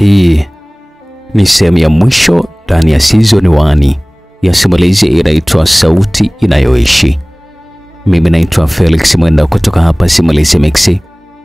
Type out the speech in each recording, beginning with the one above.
Hii ni sehemu ya mwisho ndani ya season 1 ya simulizi inaitwa Sauti Inayoishi. Mimi naitwa Felix Mwenda kutoka hapa Simulizi Mix.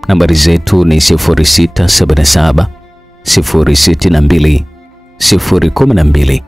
Nambari zetu ni 0677 062 012.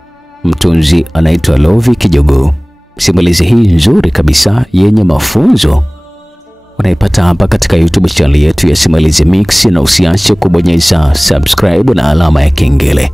Mtunzi anaitwa Lovi Kijogo. Simulizi hii nzuri kabisa yenye mafunzo unaipata hapa katika YouTube channel yetu ya Simulizi Mix, na usiache kubonyeza subscribe na alama ya kengele.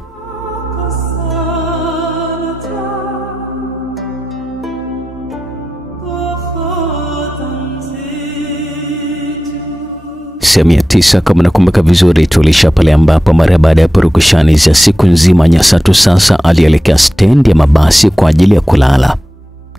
Sehemu ya tisa, kama nakumbuka vizuri, tulisha pale ambapo mara baada ya purukushani za siku nzima, Nyasatu sasa alielekea stendi ya mabasi kwa ajili ya kulala.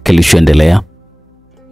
Kilichoendelea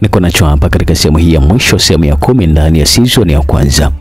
niko nacho hapa katika sehemu hii ya mwisho, sehemu ya kumi ndani ya season ya kwanza.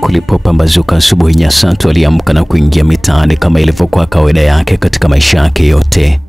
Kulipopambazuka asubuhi, Nyasatu aliamka na kuingia mitaani kama ilivyokuwa kawaida yake katika maisha yake yote.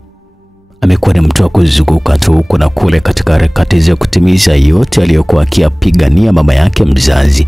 Amekuwa ni mtu wa kuzunguka tu huku na kule katika harakati za kutimiza yote aliyokuwa akiyapigania mama yake mzazi.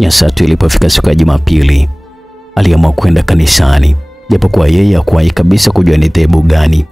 Nyasatu ilipofika siku ya Jumapili, aliamua kwenda kanisani, japokuwa yeye hakuwahi kabisa kujua ni dhehebu gani,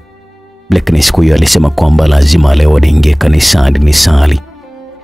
lakini siku hiyo alisema kwamba lazima leo niingie kanisani nisali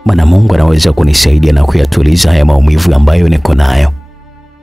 maana Mungu anaweza kunisaidia na kuyatuliza haya maumivu ambayo niko nayo.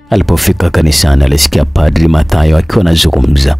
Alipofika kanisani, alisikia Padri Mathayo akiwa anazungumza,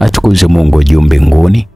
atukuze Mungu juu mbinguni,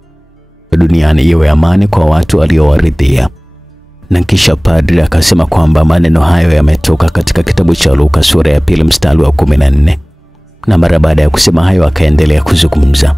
duniani iwe amani kwa watu aliowaridhia. Na kisha padri akasema kwamba maneno hayo yametoka katika kitabu cha Luka sura ya pili mstari wa kumi na nne. Na mara baada ya kusema hayo akaendelea kuzungumza,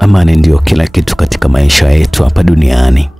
amani ndiyo kila kitu katika maisha yetu hapa duniani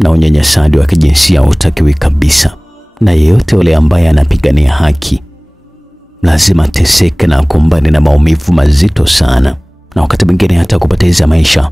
na unyanyasaji wa kijinsia hutakiwi kabisa, na yeyote yule ambaye anapigania haki lazima teseke na kumbane na maumivu mazito sana, na wakati mwingine hata kupoteza maisha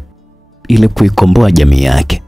ili kuikomboa jamii yake.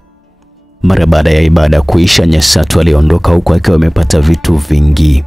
Mara baada ya ibada kuisha, Nyasatu aliondoka huku akiwa amepata vitu vingi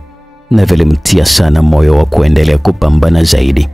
na vilimtia sana moyo wa kuendelea kupambana zaidi.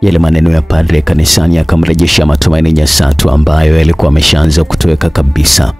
Yale maneno ya padre kanisani akamrejesha matumaini Nyasatu ambayo yalikuwa ameshaanza kutoweka kabisa.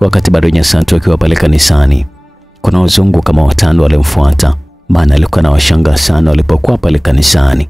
Wakati bado Nyasatu akiwa pale kanisani, kuna wazungu kama watano walimfuata, maana alikuwa na anawashangaa sana walipokuwa pale kanisani.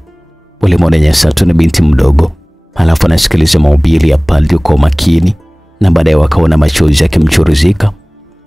Walimwona Nyasatu ni binti mdogo, halafu anasikiliza mahubiri ya padri kwa makini, na baadaye wakaona machozi yakimchuruzika.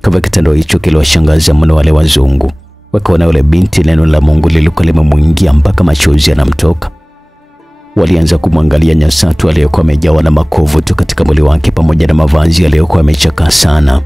Kwa kitendo hicho kiliwashangaza mno wale wazungu, wakaona yule binti neno la Mungu lilikuwa limemwingia mpaka machozi yanamtoka. Walianza kumwangalia Nyasatu aliyekuwa amejawa na makovu tu katika mwili wake pamoja na mavazi aliyokuwa yamechakaa sana.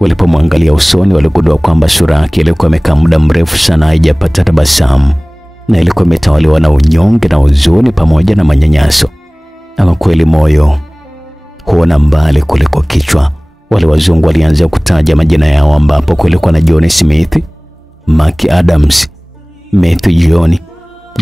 Walipomwangalia usoni, waligundua kwamba sura yake ilikuwa imekaa muda mrefu sana haijapata tabasamu na ilikuwa imetawaliwa na unyonge na huzuni pamoja na manyanyaso. Ama kweli moyo huona mbali kuliko kichwa. Wale wazungu walianza kutaja majina yao, ambapo kulikuwa na John Smith, Mark Adams, Matthew John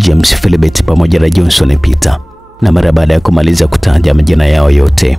James Philbert pamoja na Johnson Peter. Na mara baada ya kumaliza kutaja majina yao yote,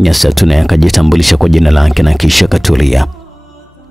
Nyasatu naye akajitambulisha kwa jina lake na kisha katulia.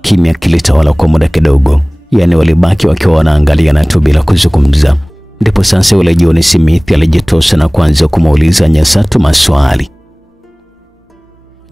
Kimya kilitawala kwa muda kidogo, yaani walibaki wakiwa wanaangaliana tu bila kuzungumza. Ndipo sasa yule John Smith alijitosa na kuanza kumuuliza Nyasatu maswali.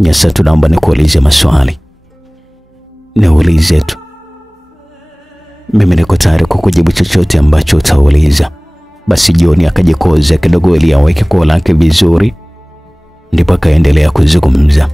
Nyasatu, naomba nikuulize maswali. Niulize tu mimi niko tayari kukujibu chochote ambacho utauliza. Basi Joni akajikoza kidogo ili aweke koo lake vizuri, ndipo akaendelea kuzungumza.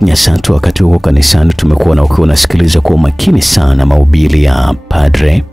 Nyasatu, wakati huko kanisani tumekuwa na ukiwa unasikiliza kwa umakini sana mahubiri ya padre,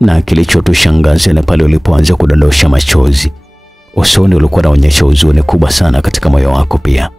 na kilichotushangaza ni pale ulipoanza kudondosha machozi usoni, ulikuwa unaonyesha huzuni kubwa sana katika moyo wako pia.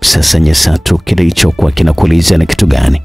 Sasa Nyasatu, kilichokuwa kinakuuliza ni kitu gani?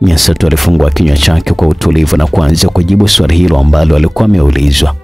Nyasatu alifungua kinywa chake kwa utulivu na kuanza kujibu swali hilo ambalo alikuwa ameulizwa.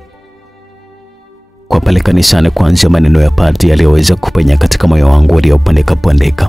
Kwa pale kanisani, kuanzia maneno ya padri yaliyoweza kupenya katika moyo wangu uliopondeka pondeka,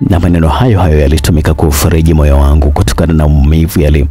na maneno hayo hayo yalitumika kuufariji moyo wangu kutokana na maumivu yale,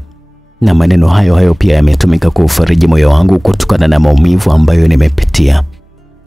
na maneno hayo hayo pia yametumika kuufariji moyo wangu kutokana na maumivu ambayo nimepitia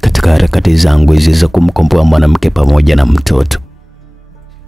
katika harakati zangu hizi za kumkomboa mwanamke pamoja na mtoto.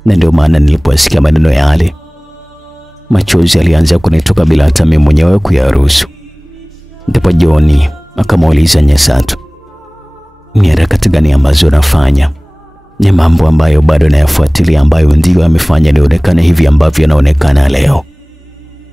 Na ndio maana nilipoasikia maneno yale machozi alianza kunitoka bila hata mimi mwenyewe kuyaruhusu. Ndipo Joni Akamuuliza Nyasatu, ni harakati gani ambazo unafanya? Ni mambo ambayo bado nayafuatilia, ambayo ndiyo amefanya nionekane hivi ambavyo yanaonekana leo.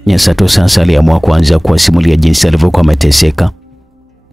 Nyasatu sasa aliamua kuanza kuwasimulia jinsi alivyokuwa ameteseka,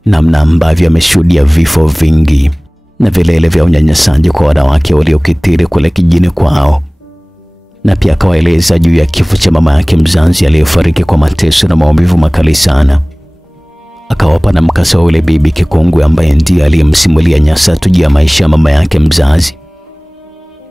namna ambavyo ameshuhudia vifo vingi na vilele vya unyanyasaji kwa wanawake waliokithiri kule kijini kwao, na pia akawaeleza juu ya kifo cha mama yake mzazi aliyefariki kwa mateso na maumivu makali sana. Akawapa na mkasa wa ule bibi kikongwe ambaye ndiye aliyemsimulia Nyasatu juu ya maisha ya mama yake mzazi,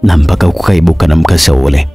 na mpaka kukaibuka na mkasa ule.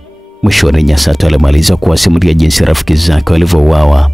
Mwishoni Nyasatu alimaliza kuwasimulia jinsi rafiki zake walivyouawa.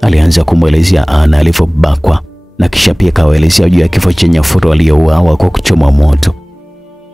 Alianza kumwelezea Ana alivyobakwa na kisha pia kawaelezea juu ya kifo cha Nyafuru aliyeuawa kwa kuchomwa moto.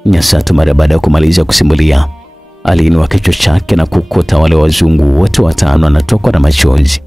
Nyasatu mara baada ya kumaliza kusimulia, aliinua kichwa chake na kukuta wale wazungu wote watano anatokwa na machozi.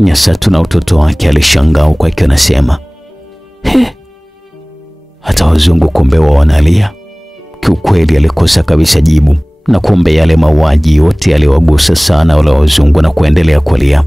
Nyasatu na utoto wake alishangaa huku akiwa anasema, he, hata wazungu kumbe wao wanalia. Kiukweli alikosa kabisa jibu, na kumbe yale mauaji yote yaliwagusa sana wale wazungu na kuendelea kulia.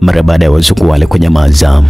Mara baada ya wazungu wale kunyamaza,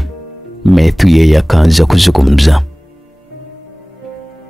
Mathew yeye akaanza kuzungumza.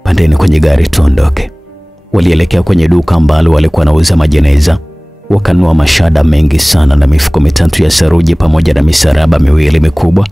Pandeni kwenye gari tuondoke. Walielekea kwenye duka ambalo walikuwa wanauza majeneza, wakanua mashada mengi sana na mifuko mitatu ya saruji pamoja na misaraba miwili mikubwa,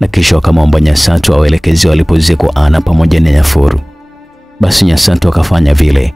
na kisha wakamwomba Nyasatu awaelekeze walipozikwa Ana pamoja na Nyafuru. Basi Nyasatu akafanya vile,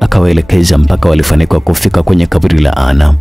akawaelekeza mpaka walifanikiwa kufika kwenye kaburi la Ana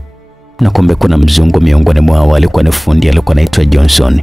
na kumbe kuna mzungu miongoni mwao alikuwa ni fundi alikuwa anaitwa Johnson.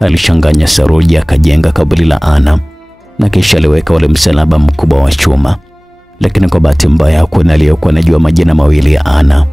Alishanganya saruji akajenga kaburi la Ana na kisha aliweka ule msalaba mkubwa wa chuma, lakini kwa bahati mbaya hakuna aliyekuwa anajua majina mawili ya Ana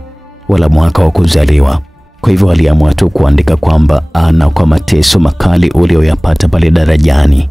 wala mwaka wa kuzaliwa. Kwa hivyo aliamua tu kuandika kwamba Ana, kwa mateso makali ulioyapata pale darajani,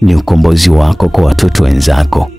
ni ukombozi wako kwa watoto wenzako.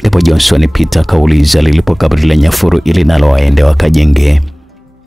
Ndipo Johnson Peter akauliza lilipo kaburi la Nyafuru ili nalo waende wakajengee.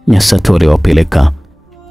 Nyasatu aliwapeleka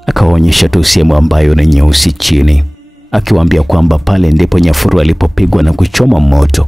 akawaonyesha tu sehemu ambayo ni nyeusi chini, akiwaambia kwamba pale ndipo Nyafuru alipopigwa na kuchoma moto.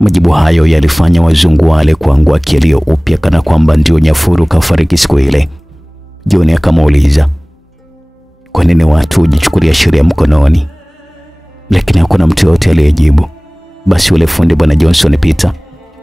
Majibu hayo yalifanya wazungu wale kuangua kilio upya, kana kwamba ndio Nyafuru kafariki siku ile. John akamuuliza kwa nini watu hujichukulia sheria mkononi, lakini hakuna mtu yote aliyejibu. Basi ule fundi bwana Johnson Peter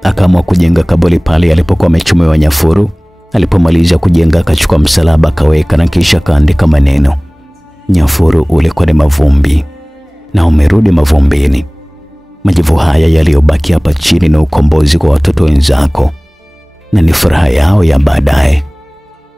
akaamua kujenga kaburi pale alipokuwa amechomewa Nyafuru. Alipomaliza kujenga akachukua msalaba akaweka na kisha akaandika maneno, Nyafuru ulikuwa ni mavumbi na umerudi mavumbini. Majivu haya yaliyobaki hapa chini ni ukombozi kwa watoto wenzako na ni furaha yao ya baadaye.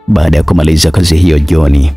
Baada ya kumaliza kazi hiyo, Joni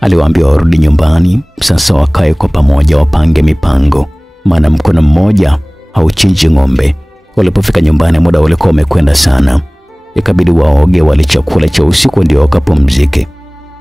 aliwaambia warudi nyumbani sasa, wakae kwa pamoja, wapange mipango, maana mkono mmoja hauchinji ng'ombe. Walipofika nyumbani, muda ulikuwa umekwenda sana ikabidi waoge, wale chakula cha usiku ndio wakapumzike.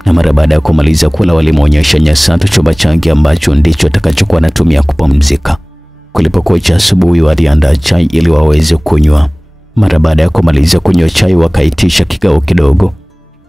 Na mara baada ya kumaliza kula, walimwonyesha Nyasatu chumba changi ambacho ndicho atakachokuwa anatumia kupumzika. Kulipokuwa cha asubuhi, waliandaa chai ili waweze kunywa. Mara baada ya kumaliza kunywa chai, wakaitisha kikao kidogo,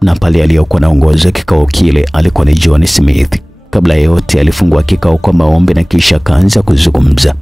na pale aliyokuwa naongoza kikao kile alikuwa ni John Smith. Kabla yote, alifungua kikao kwa maombi na kisha akaanza kuzungumza.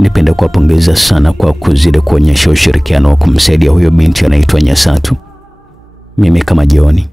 Nipende kuwapongeza sana kwa kuzidi kuonyesha ushirikiano wa kumsaidia huyo binti anaitwa Nyasatu. Mimi kama jioni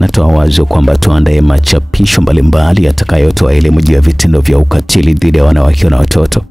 natoa wazo kwamba tuandae machapisho mbalimbali yatakayotoa elimu juu ya vitendo vya ukatili dhidi ya wanawake na watoto,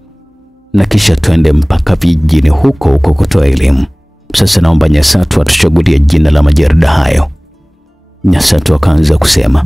na kisha twende mpaka vijijini huko huko kutoa elimu. Sasa naomba Nyasatu atuchagulie jina la majarida hayo. Nyasatu akaanza kusema,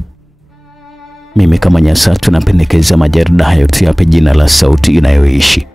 mimi kama Nyasatu napendekeza majarida hayo tuyape jina la Sauti Inayoishi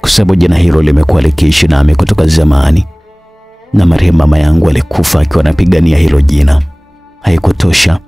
kwa sababu jina hilo limekuwa likiishi nami kutoka zamani, na marehemu mama yangu alikufa akiwa anapigania hilo jina. Haikutosha,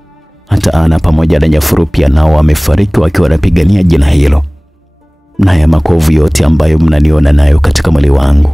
hata Ana pamoja na Nyafuru pia nao wamefariki wakiwa wanapigania jina hilo, na haya makovu yote ambayo mnaniona nayo katika mwili wangu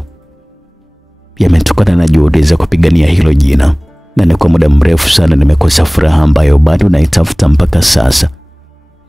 yametokana na juhudi za kupigania hilo jina, na ni kwa muda mrefu sana nimekosa furaha ambayo bado naitafuta mpaka sasa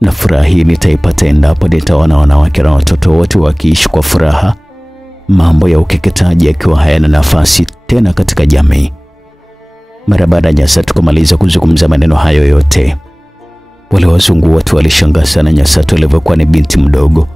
na furaha hii nitaipata endapo nitaona wanawake na watoto wote wakiishi kwa furaha, mambo ya ukeketaji yakiwa hayana nafasi tena katika jamii. Mara baada ya Nyasatu kumaliza kuzungumza maneno hayo yote, wale wazungu wote walishangaa sana Nyasatu alivyokuwa ni binti mdogo,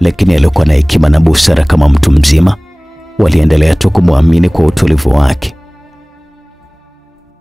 lakini alikuwa na hekima na busara kama mtu mzima. Waliendelea tu kumwamini kwa utulivu wake.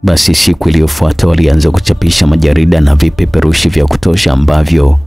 Basi siku iliyofuata walianza kuchapisha majarida na vipeperushi vya kutosha ambavyo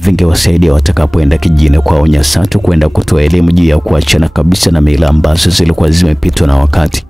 vingewasaidia watakapoenda kijini kwao Nyasatu kwenda kutoa elimu juu ya kuachana kabisa na mila ambazo zilikuwa zimepitwa na wakati.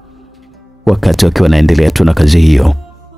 Wakati wakiwa wanaendelea tu na kazi hiyo,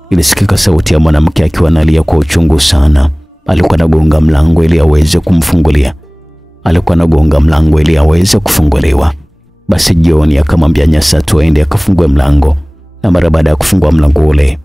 ilisikika sauti ya mwanamke akiwa analia kwa uchungu sana. Alikuwa anagonga mlango ili aweze kumfungulia, alikuwa anagonga mlango ili aweze kufunguliwa. Basi jioni akamwambia Nyasatu aende akafungue mlango, na mara baada ya kufungua mlango ule,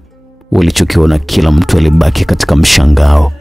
walichokiona kila mtu alibaki katika mshangao.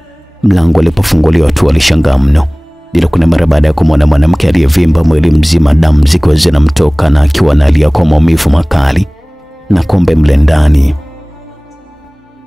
Mlango alipofunguliwa tu walishangaa mno. bila kuna mara baada ya kumwona mwanamke aliyevimba mwili mzima, damu zikiwa zinamtoka na akiwa analia kwa maumivu makali na kombe mle ndani.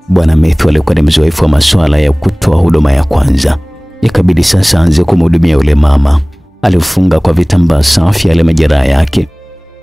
Bwana Methu alikuwa ni mzoefu wa masuala ya kutoa huduma ya kwanza. Ikabidi sasa aanze kumhudumia yule mama. Alifunga kwa vitambaa safi yale majeraha yake.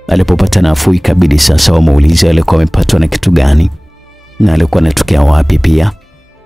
Alipopata nafuu, ikabidi sasa wamuulize alikuwa amepatwa na kitu gani na alikuwa anatokea wapi pia.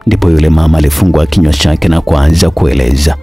Ndipo yule mama alifungua kinywa chake na kuanza kueleza.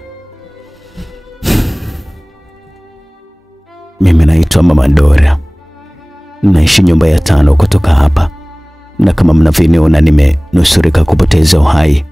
Mimi naitwa Mama Dora, naishi nyumba ya tano kutoka hapa, na kama mnavyoniona nimenusurika kupoteza uhai.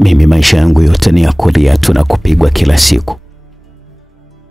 Mimi maisha yangu yote ni ya kulia tu na kupigwa kila siku.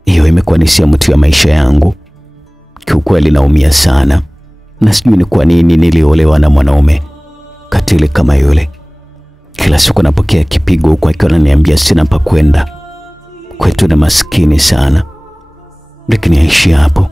Hiyo imekuwa ni sehemu tu ya maisha yangu. Kiukweli naumia sana, na sijui ni kwa nini niliolewa na mwanaume katili kama yule. Kila siku napokea kipigo huku akiwa ananiambia sina pa kwenda. Kwetu na maskini sana, lakini aishi hapo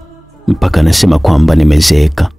mpaka anasema kwamba nimezeeka.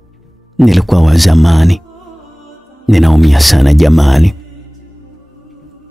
Nilikuwa wa zamani. Ninaumia sana jamani,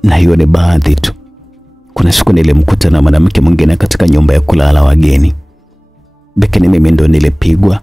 na hiyo ni baadhi tu. Kuna siku nilimkuta na mwanamke mwingine katika nyumba ya kulala wageni, lakini mimi ndo nilipigwa.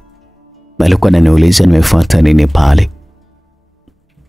Alikuwa ananiuliza nimefuata nini pale.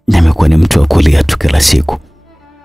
Nimekuwa ni mtu wa kulia tu kila siku.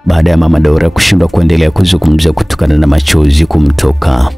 Baada ya Mama Dora kushindwa kuendelea kuzungumzia kutokana na machozi kumtoka,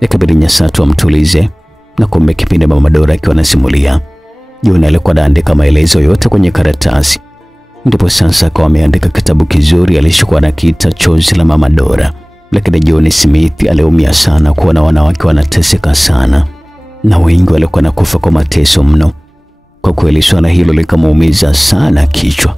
ikabidi Nyasatu amtulize, na kumbe kipindi Mama Dora akiwa anasimulia, Joni alikuwa anaandika maelezo yote kwenye karatasi. Ndipo sasa akawa ameandika kitabu kizuri alichokuwa anakiita Chozi la Mama Dora. Lakini John Smith aliumia sana kuona wanawake wanateseka sana, na wengi walikuwa nakufa kwa mateso mno. Kwa kweli swala hilo likamuumiza sana kichwa.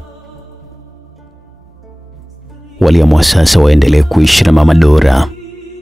Waliamua sasa waendelee kuishi na Mama Dora,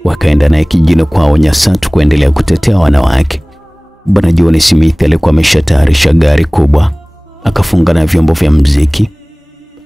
wakaenda naye kijini kwao Nyasatu kuendelea kutetea wanawake. Bwana John Smith alikuwa ameshatayarisha gari kubwa, akafunga na vyombo vya mziki,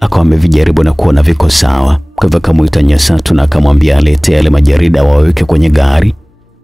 akawa amevijaribu na kuona viko sawa. Kwa hivyo akamwita Nyasatu na akamwambia alete yale majarida waweke kwenye gari.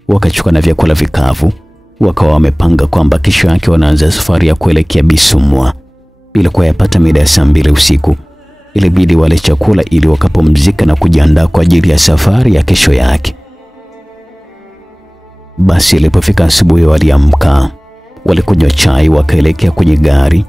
Wakachukua na vyakula vikavu, wakawa wamepanga kwamba kesho yake wanaanza safari ya kuelekea Bisumwa. Ilikuwa yapata mida ya saa mbili usiku. Ilibidi wale chakula ili wakapumzika na kujiandaa kwa ajili ya safari ya kesho yake. Basi ilipofika asubuhi, waliamka, walikunywa chai, wakaelekea kwenye gari.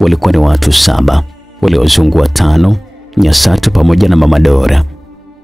Walikuwa ni watu saba, waliozungu watano, Nyasatu pamoja na Mama Dora.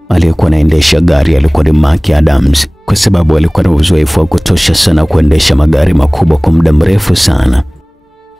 Aliyekuwa anaendesha gari alikuwa ni Mark Adams, kwa sababu alikuwa na uzoefu wa kutosha sana kuendesha magari makubwa kwa muda mrefu sana.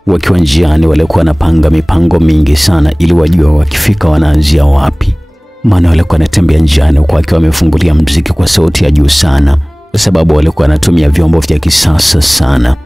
Wakiwa njiani, walikuwa wanapanga mipango mingi sana ili wajue wakifika wanaanzia wapi, maana walikuwa wanatembea njiani huku akiwa wamefungulia mziki kwa sauti ya juu sana, kwa sababu walikuwa wanatumia vyombo vya kisasa sana.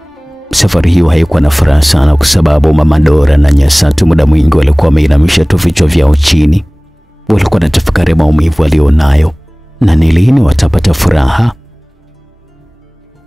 Safari hiyo haikuwa na furaha sana, kwa sababu Mama Dora na Nyasatu muda mwingi walikuwa wameinamisha tu vichwa vyao chini. Walikuwa na wanatafakari maumivu walionayo na ni lini watapata furaha.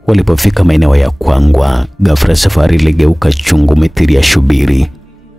Walipofika maeneo ya Kwangwa, ghafla safari iligeuka chungu mithili ya shubiri,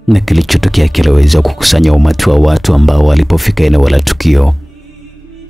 na kilichotokea kiliweza kukusanya umati wa watu ambao walipofika eneo la tukio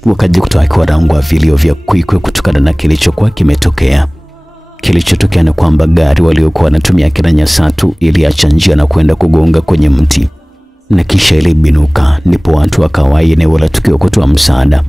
wakajikuta wakiwarangwa vilio vya kwikwe kutokana na kilichokuwa kimetokea. Kilichotokea ni kwamba gari waliokuwa wanatumia kina Nyasatu iliacha njia na kwenda kugonga kwenye mti na kisha ilibinuka. Ndipo watu wakawahi eneo la tukio kutoa msaada.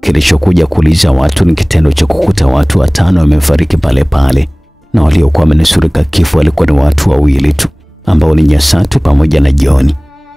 Kilichokuja kuuliza watu ni kitendo cha kukuta watu watano wamefariki pale pale, na waliokuwa wamenusurika kifo walikuwa ni watu wawili tu ambao ni Nyasatu pamoja na John.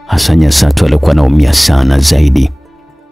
Hasa Nyasatu alikuwa anaumia sana zaidi,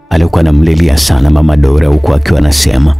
alikuwa anamlilia sana Mama Dora huku akiwa anasema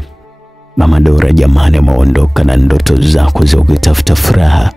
Mama Dora, jamani, umeondoka na ndoto zako za ukitafuta furaha,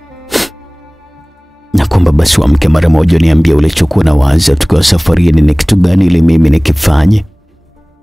na kwamba basi uamke mara moja, niambie ulichokuwa na waza tukiwa safarini, ni kitu gani ili mimi nikifanye.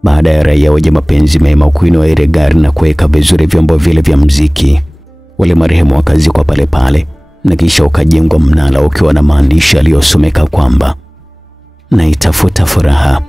Baada ya raia wenye mapenzi mema kuinua ile gari na kuweka vizuri vyombo vile vya mziki, wale marehemu wakazikwa pale pale, na kisha ukajengwa mnala ukiwa na maandishi aliyosomeka kwamba naitafuta furaha.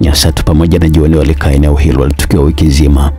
Nyasatu pamoja na Joni walikaa eneo hilo tukiwa wiki nzima.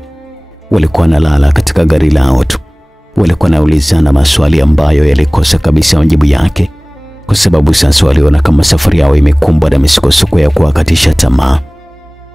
Walikuwa nalala katika gari lao tu, walikuwa naulizana maswali ambayo yalikosa kabisa majibu yake, kwa sababu sasa waliona kama safari yao imekumbwa na misukosuko ya kuwakatisha tamaa,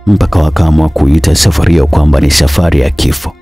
mpaka wakaamua kuita safari hiyo kwamba ni safari ya kifo.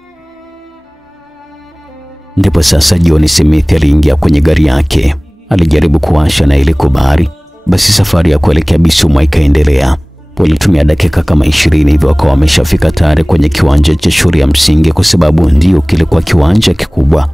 Ndipo sasa John Smith aliingia kwenye gari yake, alijaribu kuwasha na ilikubali. Basi safari ya kuelekea Bisumwa ikaendelea. Walitumia dakika kama ishirini hivyo wakawa wameshafika tayari kwenye kiwanja cha shule ya msingi, kwa sababu ndio kilikuwa kiwanja kikubwa.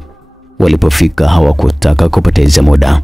Walipofika hawakutaka kupoteza muda,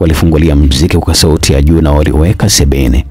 walifungulia mziki kwa sauti ya juu na waliweka sebene.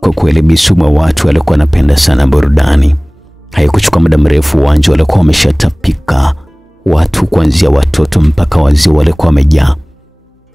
Kwa kweli Bisuma watu walikuwa wanapenda sana burudani. Haikuchukua muda mrefu, uwanja walikuwa wameshatapika watu kuanzia watoto mpaka wazee walikuwa wamejaa.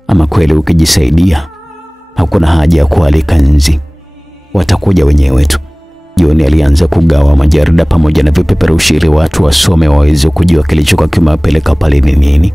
Ama kweli ukijisaidia, hakuna haja ya kualika nzi, watakuja wenyewe tu. John alianza kugawa majarida pamoja na vipeperushi ili watu wasome waweze kujua kilichokuwa kimewapeleka pale ni nini.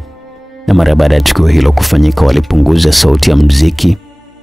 Na mara baada ya tukio hilo kufanyika, walipunguza sauti ya mziki,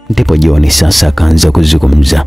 ndipo John sasa akaanza kuzungumza.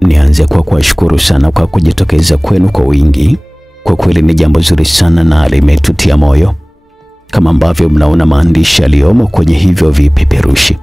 Nianze kwa kuwashukuru sana kwa kujitokeza kwenu kwa wingi kwa kweli ni jambo zuri sana na limetutia moyo, kama ambavyo mnaona maandishi yaliyomo kwenye hivyo vipeperushi.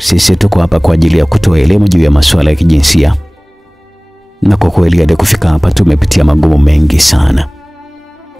Sisi tuko hapa kwa ajili ya kutoa elimu juu ya masuala ya kijinsia, na kwa kweli hadi kufika hapa tumepitia magumu mengi sana.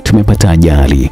Tumepata ajali,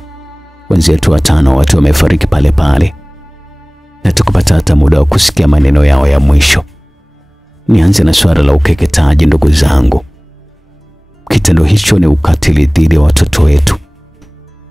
wenzetu watano watu wamefariki pale pale, na tukupata hata muda wa kusikia maneno yao ya mwisho. Nianze na suala la ukeketaji, ndugu zangu. Kitendo hicho ni ukatili dhidi ya watoto wetu,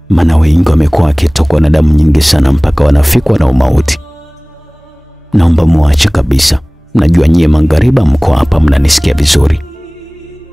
maana wengi wamekuwa wakitokwa na damu nyingi sana mpaka wanafikwa na umauti. Naomba muache kabisa. Najua nyie mangariba mko hapa mnanisikia vizuri,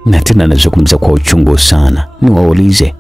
na tena nazungumza kwa uchungu sana. Niwaulize,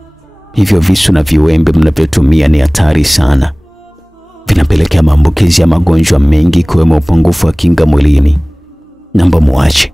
hivyo visu na viwembe mnavyotumia ni hatari sana, vinapelekea maambukizi ya magonjwa mengi ikiwemo upungufu wa kinga mwilini. Naomba muache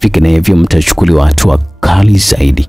vinginevyo mtachukuliwa hatua kali zaidi.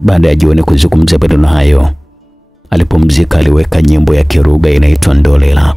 Baada ya jioni kuzungumza maneno hayo, alipumzika, aliweka nyimbo ya Kiruga inaitwa Ndolela.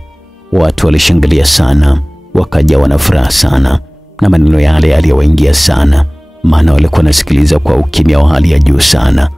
Watu walishangilia sana, wakajawa na furaha sana, na maneno yale yaliyowaingia sana, maana walikuwa wanasikiliza kwa ukimya wa hali ya juu sana.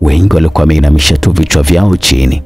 Wengi walikuwa wameinamisha tu vichwa vyao chini.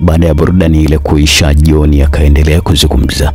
Baada ya burudani ile kuisha, John akaendelea kuzungumza.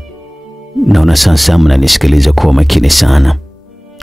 Naona sasa mnanisikiliza kwa makini sana.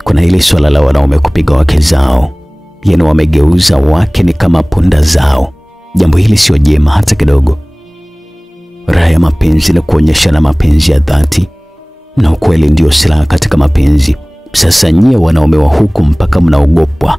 Kuna ile swala la wanaume kupiga wake zao, yaani wamegeuza wake ni kama punda zao. Jambo hili sio jema hata kidogo. Raha ya mapenzi ni kuonyeshana mapenzi ya dhati, na ukweli ndio silaha katika mapenzi. Sasa nyie wanaume wa huku mpaka mnaogopwa,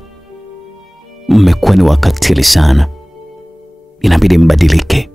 mmekuwa ni wakatili sana, inabidi mbadilike,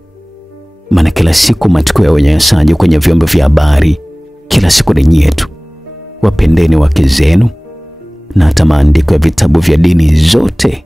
maana kila siku matukio ya unyanyasaji kwenye vyombo vya habari kila siku ni nyie tu. Wapendeni wake zenu, na hata maandiko ya vitabu vya dini zote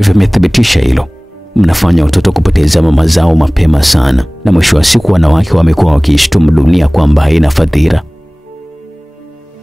vimethibitisha hilo. Mnafanya watoto kupoteza mama zao mapema sana, na mwisho wa siku wanawake wamekuwa wakiishtumu dunia kwamba haina fadhila.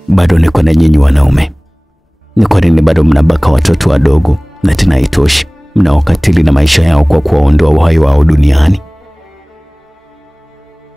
Bado niko na nyinyi wanaume, ni kwa nini bado mnabaka watoto wadogo? Na tena haitoshi, mnaokatili na maisha yao kwa kuwaondoa uhai wao duniani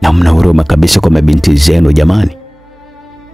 na mna huruma kabisa kwa mabinti zenu jamani.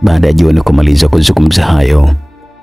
Baada ya jioni kumaliza kuzungumza hayo,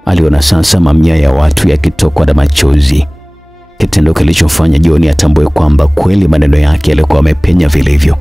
aliona sasa mamia ya watu yakitokwa na machozi, kitendo kilichofanya John atambue kwamba kweli maneno yake yalikuwa yamepenya vilivyo.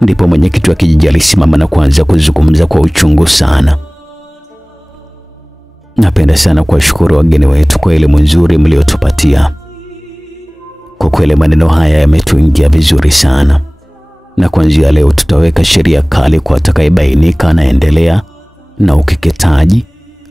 Ndipo mwenyekiti wa kijiji alisimama na kuanza kuzungumza kwa uchungu sana. Napenda sana kuwashukuru wageni wetu kwa elimu nzuri mliotupatia. Kwa kweli maneno haya yametuingia vizuri sana na kuanzia leo tutaweka sheria kali kwa atakayebainika anaendelea na ukeketaji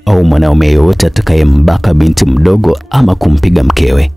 au mwanaume yeyote atakayembaka binti mdogo ama kumpiga mkewe.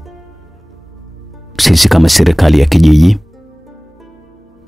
Sisi kama serikali ya kijiji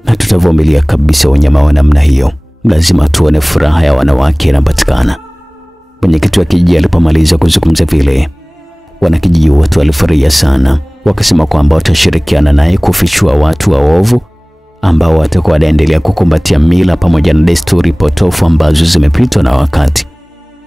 na tutavomilia kabisa wanyama wa namna hiyo. Lazima tuone furaha ya wanawake inapatikana. Mwenyekiti wa kijiji alipomaliza kuzungumza vile, wanakijiji wote walifurahia sana, wakasema kwamba watashirikiana naye kufichua watu waovu ambao watakuwa wanaendelea kukumbatia mila pamoja na desturi potofu ambazo zimepitwa na wakati.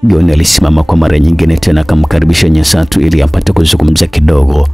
John alisimama kwa mara nyingine tena akamkaribisha Nyasatu ili apate kuzungumza kidogo.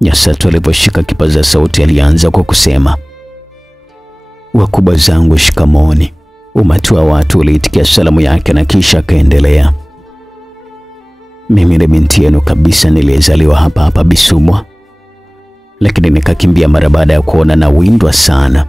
Nyasatu aliposhika kipaza sauti alianza kwa kusema, wakubwa zangu, shikamoni. Umati wa watu uliitikia salamu yake na kisha akaendelea, mimi ni binti yenu kabisa, niliyezaliwa hapa hapa Bisumwa, lakini nikakimbia mara baada ya kuona na windwa sana.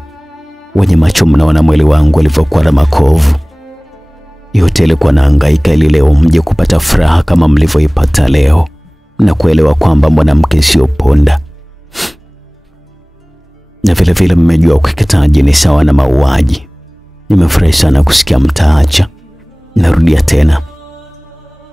Wenye macho mnaona mwili wangu ulivyokuwa na makovu yote ilikuwa naangaika ili leo mje kupata furaha kama mlivyoipata leo na kuelewa kwamba mwanamke sio ponda, na vile vile mmejua ukeketaji ni sawa na mauaji. Nimefurahi sana kusikia mtaacha. Narudia tena,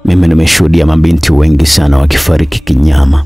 mimi nimeshuhudia mabinti wengi sana wakifariki kinyama,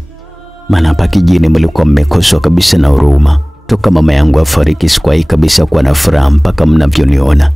maana hapa kijini mlikuwa mmekoswa kabisa na huruma. Toka mama yangu afariki, sikuwahi kabisa kuwa na furaha mpaka mnavyoniona.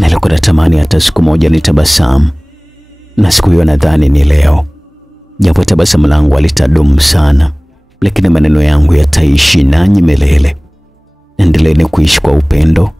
Nilikuwa natamani hata siku moja nitabasamu, na siku hiyo nadhani ni leo, japo tabasamu langu halitadumu sana, lakini maneno yangu yataishi nanyi milele. Endeleeni kuishi kwa upendo.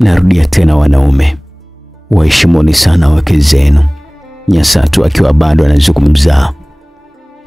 Narudia tena, wanaume waheshimuni sana wake zenu. Nyasatu akiwa bado anazungumza,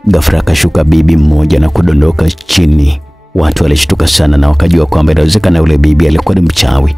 ghafla akashuka bibi mmoja na kudondoka chini. Watu walishtuka sana na wakajua kwamba inawezekana yule bibi alikuwa ni mchawi.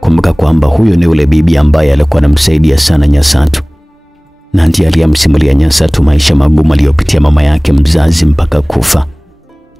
Kumbuka kwamba huyo ni yule bibi ambaye alikuwa anamsaidia sana Nyasatu na ndiye aliyemsimulia Nyasatu maisha magumu aliyopitia mama yake mzazi mpaka kufa,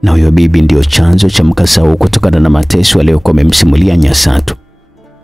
na huyo bibi ndiyo chanzo cha mkasa huu kutokana na mateso aliyokuwa amemsimulia Nyasatu.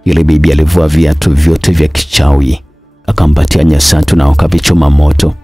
Yule bibi alivua viatu vyote vya kichawi akampatia Nyasatu na akavichoma moto,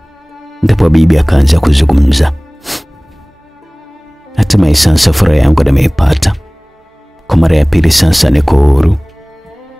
ndipo bibi akaanza kuzungumza. Hatimaye sasa furaha yangu nimeipata kwa mara ya pili. Sasa niko huru,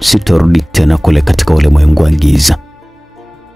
sitorudi tena kule katika ulimwengu wa giza.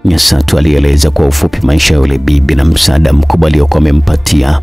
Nyasatu alieleza kwa ufupi maisha ya yule bibi na msaada mkubwa aliokuwa amempatia.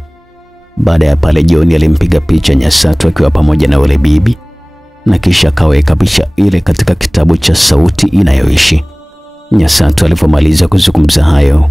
Baada ya pale, John alimpiga picha Nyasatu akiwa pamoja na yule bibi na kisha akaweka picha ile katika kitabu cha sauti inayoishi. Nyasatu alipomaliza kuzungumza hayo,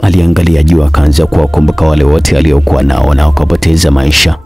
aliangalia juu, akaanza kuwakumbuka wale wote aliokuwa nao na wakapoteza maisha.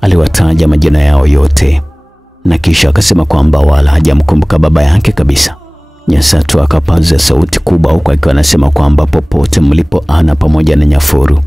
Aliwataja majina yao yote na kisha akasema kwamba wala hajamkumbuka baba yake kabisa. Nyasatu akapaza sauti kubwa huku akiwa anasema kwamba popote mlipo Ana pamoja na Nyafuru,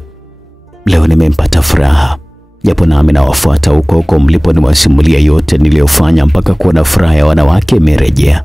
leo nimempata furaha, japo nami nawafuata huko huko mlipo, niwasimulia yote niliyofanya mpaka kuona furaha ya wanawake imerejea.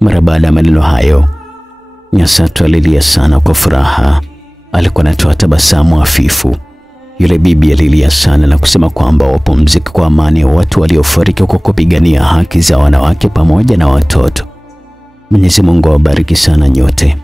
Mara baada ya maneno hayo, Nyasatu alilia sana kwa furaha, alikuwa anatoa tabasamu hafifu. Yule bibi alilia sana na kusema kwamba wapumzike kwa amani watu waliofariki kwa kupigania haki za wanawake pamoja na watoto. Mwenyezi Mungu awabariki sana nyote.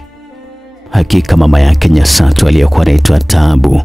Hakika mama yake Nyasatu aliyekuwa anaitwa Tabu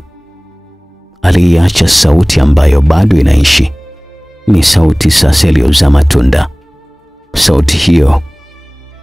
aliiacha sauti ambayo bado inaishi. Ni sauti sasa iliyozaa matunda. Sauti hiyo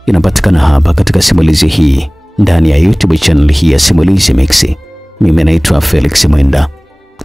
inapatikana hapa katika simulizi hii ndani ya YouTube channel hii ya Simulizi Mixi. Mimi naitwa Felix Mwenda.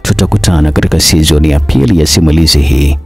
Tutakutana katika sizoni ya pili ya simulizi hii.